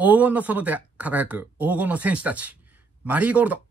黄金の園で輝く黄金の戦士たち、マリーゴールド。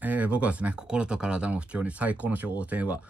えー、僕はですね、心と体の不調に最高の処方箋は、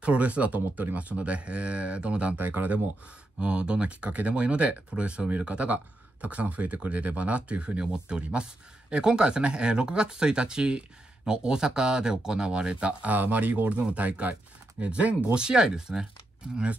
プロレスだと思っておりますので、えー、どの団体からでも、どんなきっかけでもいいので、プロレスを見る方がたくさん増えてくれればなというふうに思っております。えー、今回ですね、えー、6月1日の大阪で行われたあマリーゴールドの大会、え、全5試合ですね、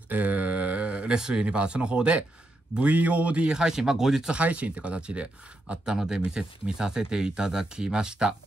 えー、レスユニバースの方で、VOD 配信、まあ、後日配信って形であったので見せ、見させていただきました。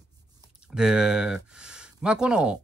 で、まあ、この、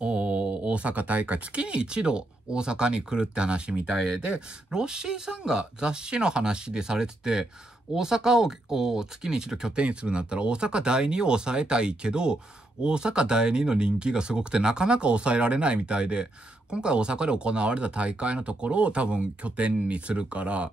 大阪大会、月に一度大阪に来るって話みたいで、ロッシーさんが雑誌の話でされてて、大阪を月に一度拠点にするんだったら大阪第2を抑えたいけど、大阪第2の人気がすごくてなかなか抑えられないみたいで、今回大阪で行われた大会のところを多分拠点にするから、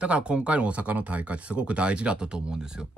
だから今回の大阪の大会ってすごく大事だったと思うんですよ。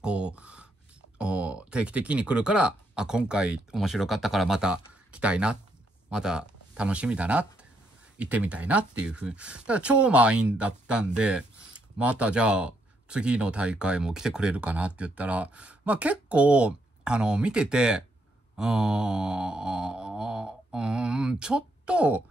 こう、定期的に来るから、あ、今回面白かったからまた来たいな。また楽しみだな。行ってみたいなっていうふうに。ただ超満員だったんで、またじゃあ次の大会も来てくれるかなって言ったら、まあ結構、あの、見てて、うーん、ちょっと、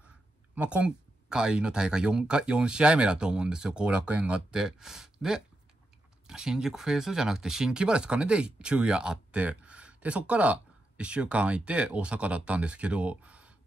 まあ、今回の大会4か、4試合目だと思うんですよ、後楽園があって。で、新宿フェイスじゃなくて新木場ですかね、で、昼夜あって。で、そっから1週間空いて大阪だったんですけど、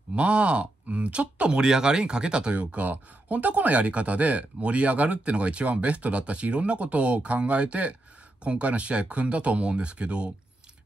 まあ、うん、ちょっと盛り上がりにかけたというか、本当はこのやり方で盛り上がるっていうのが一番ベストだったし、いろんなことを考えて、今回の試合組んだと思うんですけど、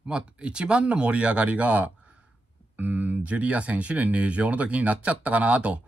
まあ、一番の盛り上がりが、うん、ジュリア選手の入場の時になっちゃったかなと。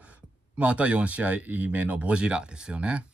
また4試合目のボジラですよね。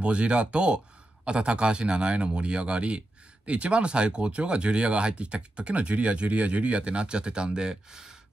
ボジラと、あと高橋七重の盛り上がり。で、一番の最高潮がジュリアが入ってきた時のジュリア、ジュリア、ジュリアってなっちゃってたんで、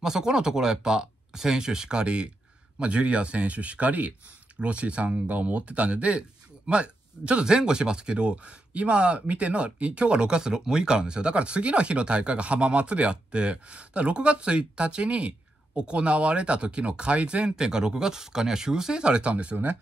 まあそこのところはやっぱ選手しかり、まあジュリア選手しかり、ロッシーさんが思ってたんで、で、まあちょっと前後しますけど、今見てるのは、今日が6月6日なんですよ。だから次の日の大会が浜松であって、だ6月1日に行われた時の改善点が6月2日には修正されてたんですよね。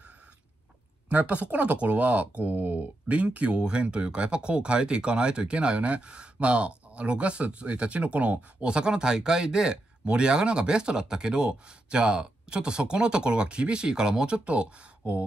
やっぱそこのところは、こう、臨機応変というか、やっぱこう変えていかないといけないよね。まあ、6月1日のこの大阪の大会で盛り上がるのがベストだったけど、じゃあ、ちょっとそこのところが厳しいからもうちょっと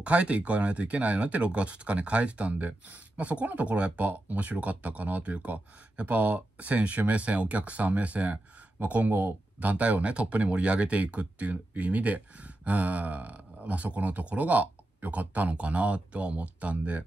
変えていかないといけないよねって6月2日に変えてたんで、まあ、そこのところはやっぱ面白かったかなというか、やっぱ選手目線、お客さん目線、まあ、今後団体をね、トップに盛り上げていくっていう意味で、うん、まあ、そこのところが良かったのかなとは思ったんで、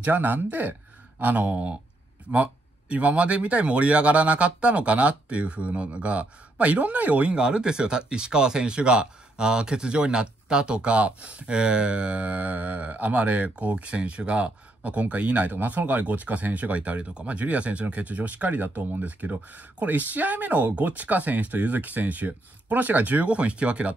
じゃあなんで、あの、ま、今までみたいに盛り上がらなかったのかなっていう風のが、まあ、いろんな要因があるんですよ。石川選手が、ああ欠場になったとか、ええー、アマレ幸輝選手が、まあ、今回いないとか、まあ、その代わりゴチカ選手がいたりとか、まあ、ジュリア選手の欠場しっかりだと思うんですけど、この1試合目のゴチカ選手とゆずき選手、この試合が15分引き分けだっ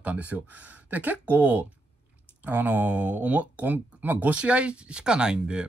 たんですよ。で、結構、あのー、おも、こん、まあ、5試合しかないんで、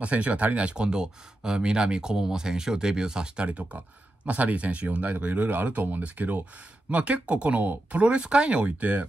まあ、選手が足りないし、今度、南小桃選手をデビューさせたりとか、まあ、サリー選手呼んだりとかいろいろあると思うんですけど、まあ、結構このプロレス界において、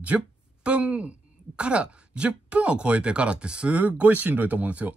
10分から10分を超えてからってすっごいしんどいと思うんですよ。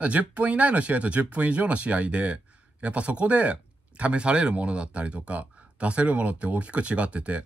10分以内の試合と10分以上の試合で、やっぱそこで試されるものだったりとか、出せるものって大きく違ってて。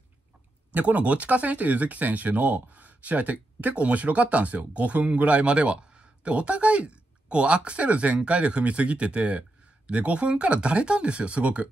で、このゴチカ選手とゆずき選手の試合って結構面白かったんですよ。5分ぐらいまでは。で、お互いこう、アクセル全開で踏みすぎてて、で、5分からだれたんですよ、すごく。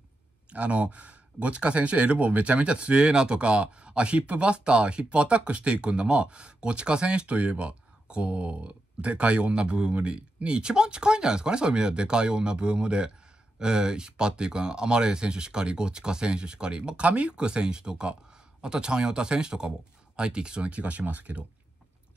あの、ゴチカ選手エルボーめちゃめちゃ強えなとか、あ、ヒップバスター、ヒップアタックしていくんだ。まあ、ゴチカ選手といえば、こう、でかい女ブームに、に一番近いんじゃないですかね、そういう意味では。でかい女ブームで、えー、引っ張っていく。アマレイ選手しかり、ゴチカ選手しかり、まあ、上福選手とか、あとはチャンヨタ選手とかも入っていきそうな気がしますけど。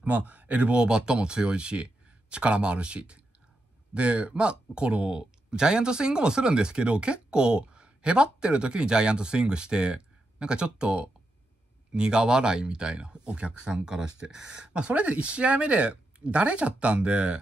まあ、エルボーバットも強いし、力もあるし。で、まあ、この、ジャイアントスイングもするんですけど、結構、へばってる時にジャイアントスイングして、なんかちょっと、苦笑いみたいな、お客さんからして。まあ、それで1試合目で、だれちゃったんで、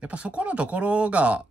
やっぱそこのところが、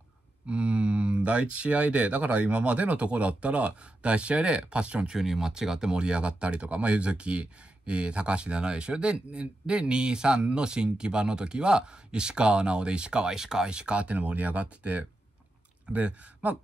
うーん、第1試合で、だから今までのとこだったら、第1試合でパッション中に間違って盛り上がったりとか、まあ、ゆずきえー、高橋七重で。で、で、23の新木場の時は、石川直で、石川、石川、石川っての盛り上がってて、で、まあ、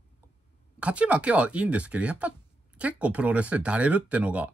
勝ち負けはいいんですけど、やっぱ結構プロレスでだれるってのが、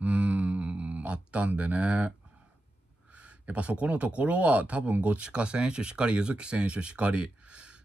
うーん、あったんでね。やっぱそこのところは多分、ゴチカ選手しかり、ゆずき選手しかり、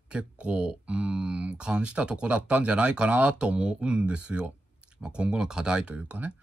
結構、うん、感じたとこだったんじゃないかなと思うんですよ。まあ、今後の課題というかね。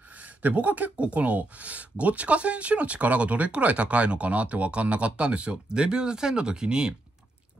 で、僕は結構この、ゴチカ選手の力がどれくらい高いのかなって分かんなかったんですよ。デビュー戦の時に、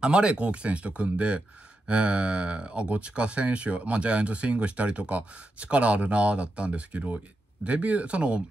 アマレイコウキ選手と組んで、えー、あ、ゴチカ選手、まあ、ジャイアントスイングしたりとか、力あるなーだったんですけど、デビュー、その、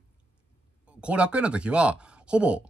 後楽園の時は、ほぼ、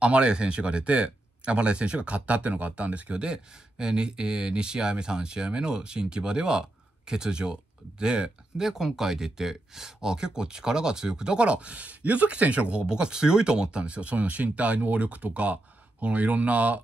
アマレイ選手が出て、アマレイ選手が勝ったっていうのがあったんですけど、で、えーにえー、2試合目、3試合目の新木場では欠場で、で、今回出て、あ、結構力が強く、だから、ゆずき選手の方が僕は強いと思ったんですよ。その身体能力とか、このいろんな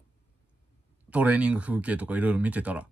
トレーニング風景とかいろいろ見てたら。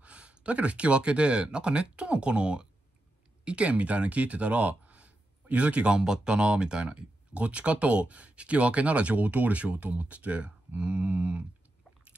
だけど引き分けで、なんかネットのこの意見みたいなの聞いてたら、ゆずき頑張ったなみたいな。こっちかと引き分けなら上等でしょうと思ってて。うーん。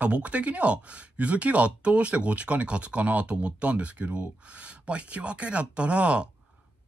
僕的には、ゆずきが圧倒してゴチカに勝つかなと思ったんですけど、まあ引き分けだったら、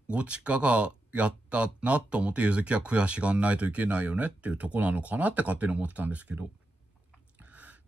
ゴチカがやったなと思ってゆずきは悔しがんないといけないよねっていうとこなのかなって勝手に思ってたんですけど。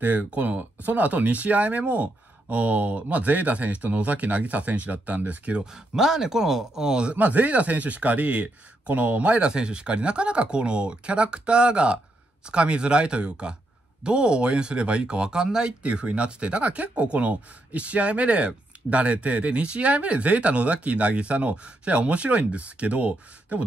で、この、その後2試合目も、おまあ、ゼイダ選手と野崎渚選手だったんですけど、まあね、この、まあ、ゼイダ選手しかり、この前田選手しかり、なかなかこのキャラクターがつかみづらいというか、どう応援すればいいかわかんないっていう風になってて、だから結構この1試合目でだれて、で、2試合目でゼータ野崎渚の試合面白いんですけど、でも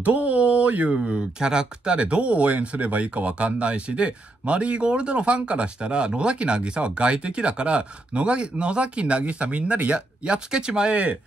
どういうキャラクターでどう応援すればいいかわかんないし、で、マリーゴールドのファンからしたら、野崎渚は外敵だから、野崎渚みんなでや、やっつけちまえ、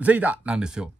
ゼイダなんですよ。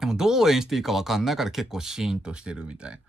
でもどう応援していいかわかんないから結構シーンとしてるみたい。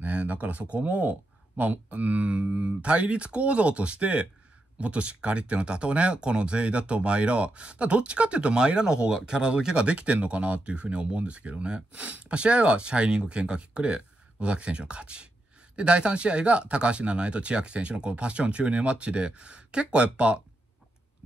ね、だからそこも、まあ、うん、対立構造として、もっとしっかりっていうのと、あとね、このゼイダとマイラは、どっちかっていうとマイラの方がキャラ付けができてんのかなっていうふうに思うんですけどね。まあ、試合はシャイニング喧嘩キックで野崎選手の勝ち。で、第3試合が高橋七重と千秋選手のこのパッション中年マッチで、結構やっぱ、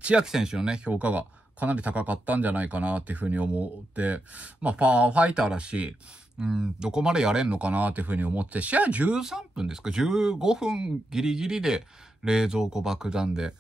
千秋選手のね、評価がかなり高かったんじゃないかなっていうふうに思って、まあ、パワーファイターらしい、うん、どこまでやれんのかなっていうふうに思って、試合13分ですか ?15 分ギリギリで冷蔵庫爆弾で、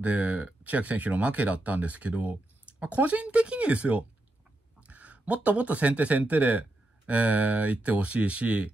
で、千秋選手の負けだったんですけど、まあ、個人的にですよ、もっともっと先手先手で、えー、行ってほしいし、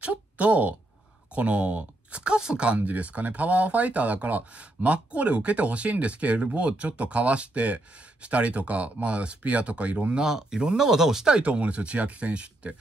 ちょっと、この、つかす感じですかね。パワーファイターだから、真っ向で受けてほしいんですけど、エルボーちょっとかわして、したりとか、まあ、スピアとかいろんな、いろんな技をしたいと思うんですよ、千秋選手って。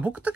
僕的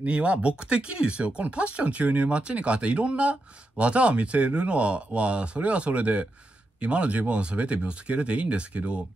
には、僕的にですよ、このパッション注入マッチに関していろんな技を見せるのは、はそれはそれで、今の自分を全てぶつけるでいいんですけど、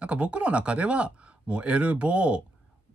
なんか僕の中では、もうエルボー、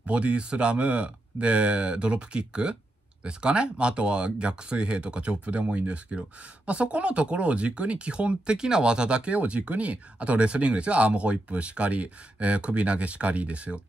ボディスラム、で、ドロップキックですかね。まあとは逆水平とかチョップでもいいんですけど、まあ、そこのところを軸に基本的な技だけを軸に、あとレスリングですよ。アームホイップしかり、えー、首投げしかりですよ。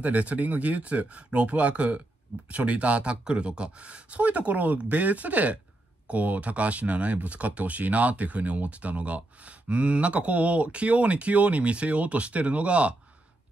で、レスリング技術、ロープワーク、ショリーダータックルとか、そういうところをベースで、こう、高橋七にぶつかってほしいなっていうふうに思ってたのが、うん、なんかこう、器用に器用に見せようとしてるのが、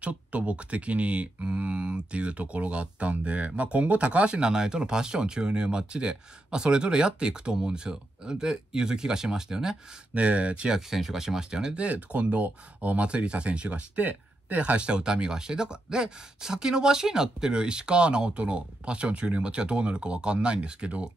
ちょっと僕的に、うーんっていうところがあったんで、まあ今後高橋七重とのパッション注入マッチで、まあそれぞれやっていくと思うんですよ。で、ゆずきがしましたよね。で、千秋選手がしましたよね。で、今度、松井梨沙選手がして、で、橋田歌美がして、だから、で、先延ばしになってる石川直人のパッション注入マッチはどうなるかわかんないんですけど、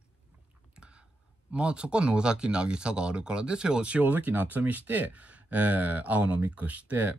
まあそこは野崎渚があるからですよ、塩月夏美して、えー、青のミックして、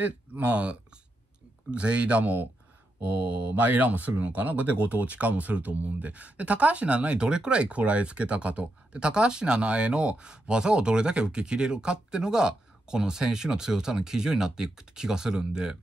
で、まあ、ゼイダも、おマイラもするのかな？で、ご当地化もすると思うんで。で、高橋七重にどれくらい食らいつけたかと。で、高橋七重の技をどれだけ受け切れるかってのが、この選手の強さの基準になっていく気がするんで、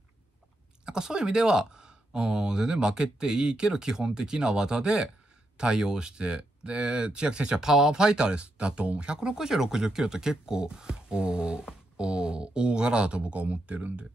なんかそういう意味では、全然負けていいけど基本的な技で対応して、で、千秋選手はパワーファイターですだと思う。160、60キロって結構、お大柄だと僕は思ってるんで。だ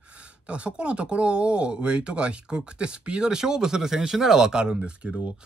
からそこのところをウェイトが低くてスピードで勝負する選手ならわかるんですけど、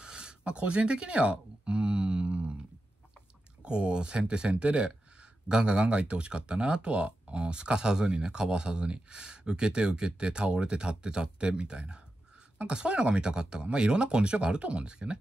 まあ、個人的には、うん、こう、先手先手で、ガンガンガンガン行ってほしかったなとは、うん、すかさずにね、かばさずに、受けて受けて、倒れて立って立って、みたいな。なんかそういうのが見たかったが、まあいろんなコンディションがあると思うんですけどね。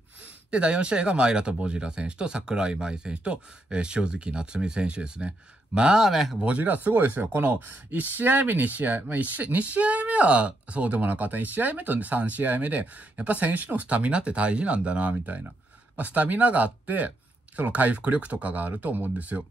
で、第4試合がマイラとボジラ選手と桜井舞選手と、えー、塩月夏美選手ですね。まあね、ボジラすごいですよ。この1試合目、2試合、まあ1試2試合目はそうでもなかった。1試合目と3試合目で、やっぱ選手のスタミナって大事なんだな、みたいな。まあ、スタミナがあって、その回復力とかがあると思うんですよ。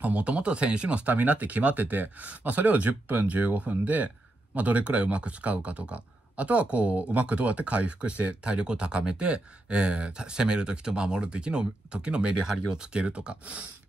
もともと選手のスタミナって決まってて、まあ、それを10分、15分で、まあ、どれくらいうまく使うかとか、あとはこう、うまくどうやって回復して体力を高めて、えー、攻める時と守る時の、時のメリハリをつけるとか、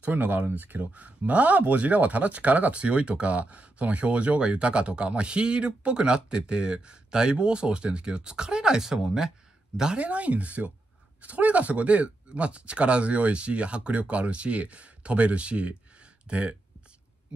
そういうのがあるんですけど、まあ、ボジラはただ力が強いとか、その表情が豊かとか、まあ、ヒールっぽくなってて、大暴走してるんですけど、疲れないですもんね。だれないんですよ。それがそこで、まあ、力強いし、迫力あるし、飛べるし、で、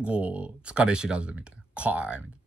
こう、疲れ知らずみたいな。かーいみたいな。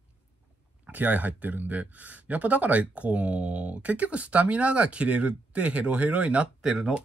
気合入ってるんで。やっぱだから、こう、結局スタミナが切れるってヘロヘロになってるの、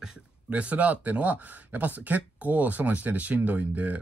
レスラーってのは、やっぱ結構その時点でしんどいんで、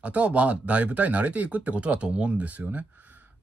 あとはまあ大舞台慣れていくってことだと思うんですよね。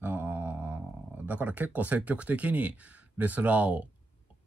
あだから結構積極的にレスラーを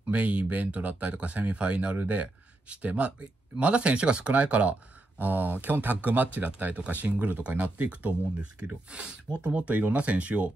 メインイベントだったりとかセミファイナルでして、ま、まだ選手が少ないから、あ基本タッグマッチだったりとかシングルとかになっていくと思うんですけど、もっともっといろんな選手を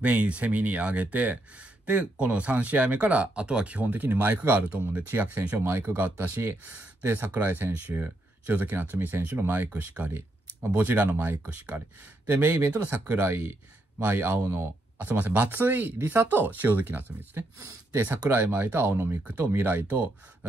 メインセミに上げて、で、この3試合目から、あとは基本的にマイクがあると思うんで、千秋選手もマイクがあったし、で、桜井選手、塩崎夏美選手のマイクしかり、ボジラのマイクしかり。で、メインイベントの桜井、舞青の、あ、すいません、松井梨沙と塩月夏美ですね。で、桜井舞と青野美久と未来と、う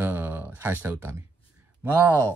林田歌美。まあ、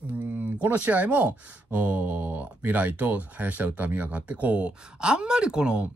うんこの試合も、お未来と林田歌美が勝って、こう、あんまりこの、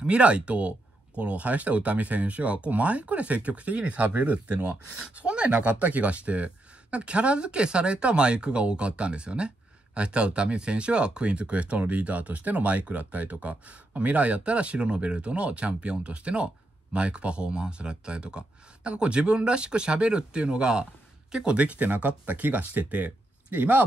未来と、この林田歌美選手が、こう、マイクで積極的に喋るっていうのは、そんなになかった気がして、なんかキャラ付けされたマイクが多かったんですよね。林田歌美選手はクイーンズクエストのリーダーとしてのマイクだったりとか、未来だったら白のベルトのチャンピオンとしてのマイクパフォーマンスだったりとか、なんかこう自分らしく喋るっていうのが結構できてなかった気がしてて、で、今は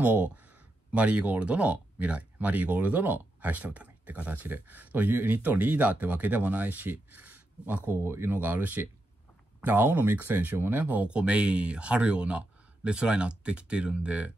もうマリーゴールドの未来、マリーゴールドの林田歌美。って形で、そうユニットのリーダーってわけでもないし、まあこういうのがあるし、青野美久選手もね、もうこうメイン張るようなレスラーになってきてるんで、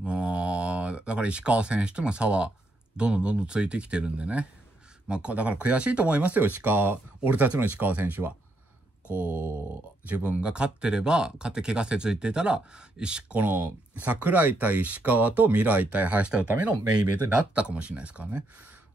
まあ、だから石川選手との差はどんどんどんどんついてきてるんでね。まあ、だから悔しいと思いますよ、石川、俺たちの石川選手は。こう、自分が勝ってれば、勝って怪我せついてたら、石、この、桜井対石川と未来対林田のためのメインイベントになったかもしれないですからね。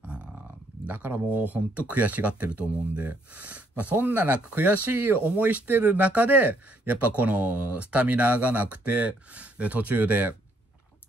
あだからもうほんと悔しがってると思うんで、まあ、そんな中、悔しい思いしてる中で、やっぱこのスタミナがなくて、途中で、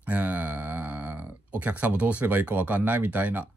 え、お客さんもどうすればいいかわかんないみたいな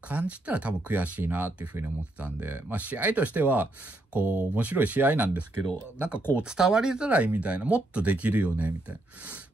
感じたら多分悔しいなっていうふうに思ってたんで、まあ試合としては、こう、面白い試合なんですけど、なんかこう伝わりづらいみたいな、もっとできるよね、みたいな。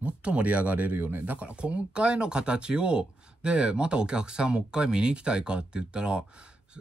もっと盛り上がれるよね。だから今回の形を、で、またお客さんもう一回見に行きたいかって言ったら、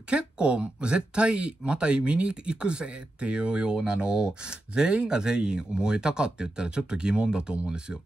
結構絶対また見に行くぜっていうようなのを全員が全員思えたかって言ったらちょっと疑問だと思うんですよ。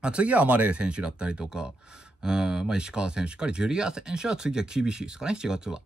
まあ、次はアマレー選手だったりとか、うん、まあ、石川選手からジュリア選手は次は厳しいですかね、7月は。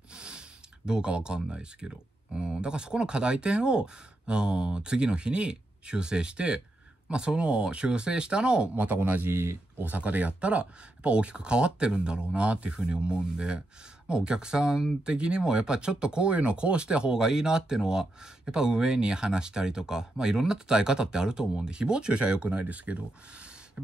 どうかわかんないですけど。うん、だからそこの課題点を、うん、次の日に修正して、まあ、その修正したのをまた同じ大阪でやったら、やっぱ大きく変わってるんだろうなっていうふうに思うんで、まあ、お客さん的にもやっぱちょっとこういうのこうした方がいいなっていうのは、やっぱ上に話したりとか、まあいろんな伝え方ってあると思うんで、誹謗中傷は良くないですけど、やっ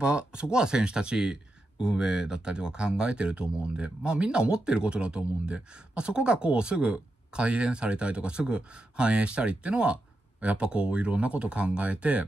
ぱそこは選手たち、運営だったりとか考えてると思うんで、まあみんな思ってることだと思うんで、まあ、そこがこうすぐ改善されたりとかすぐ反映したりっていうのは、やっぱこういろんなこと考えて、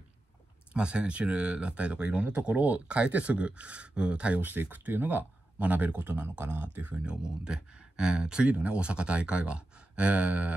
まあ、選手だったりとかいろんなところを変えてすぐ対応していくっていうのが学べることなのかなっていうふうに思うんで、えー、次のね、大阪大会は、え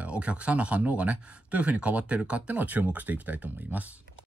ー、お客さんの反応がね、どういうふうに変わってるかっていうのを注目していきたいと思います。